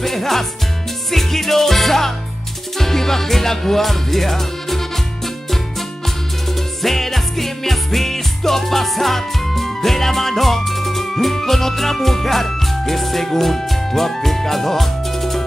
miras sigilosa y bajé la guardia. Serás que me has visto pasar de la mano con otra mujer que según tu ha pecado.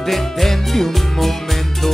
Detente un momento.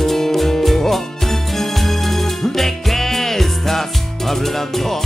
¿De qué estás hablando?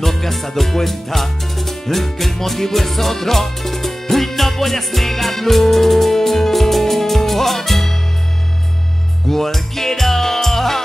No te has dado cuenta que el motivo es otro puedes negarlo. Cualquiera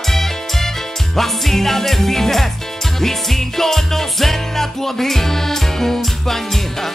así la defines y sin conocerla tú a mí, compañera.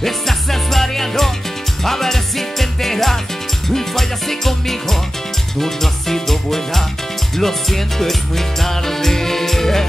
Estás variando, a ver si te enteras. Fallas así conmigo, tú no has sido buena. Lo siento, es muy tarde.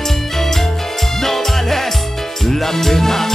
No vales la pena.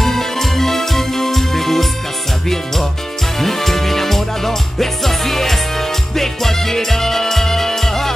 Sabiendo que me he enamorado. Eso sí es de cualquiera.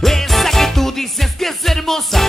Esa que tú dices que es hermosa,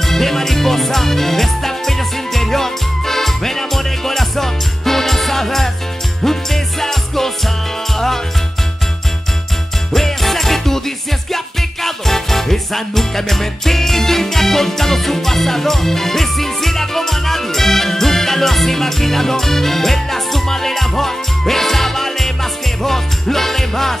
esa nunca me ha mentido y me ha contado su pasado. Es sincera como a nadie, nunca lo has imaginado. Es la suma del amor, esa vale más que vos. Lo demás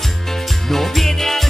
no viene al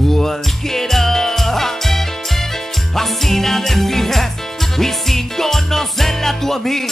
Cualquiera así la defines y sin conocerla tú a mí,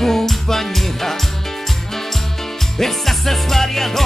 compañera. Estás desvariando,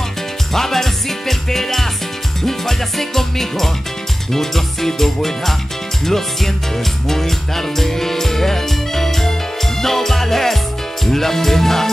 a ver si te enteras. Fallaste conmigo, tú no has sido buena. Lo siento, es muy tarde. No vales la pena.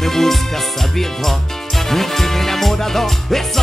Me buscas sabiendo que me enamorado. Es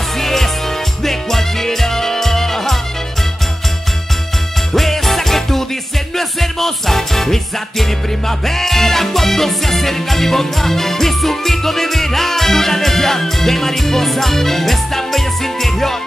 tú dices no es hermosa, esa tiene primavera cuando se acerca mi boca. Es un mito de verano, una alegría de mariposa. Es tan bella su interior,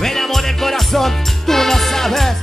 me enamora el corazón. Tú no sabes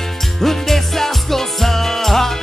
de esas cosas.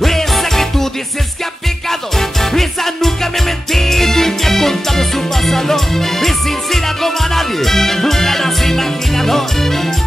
Esa que tú dices que ha pecado, esa nunca me ha mentido y me ha contado su pasado. Es sincera como a nadie, nunca lo has imaginado.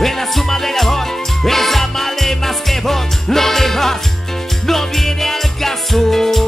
En la suma del amor, esa vale más que vos. Lo demás no viene al caso.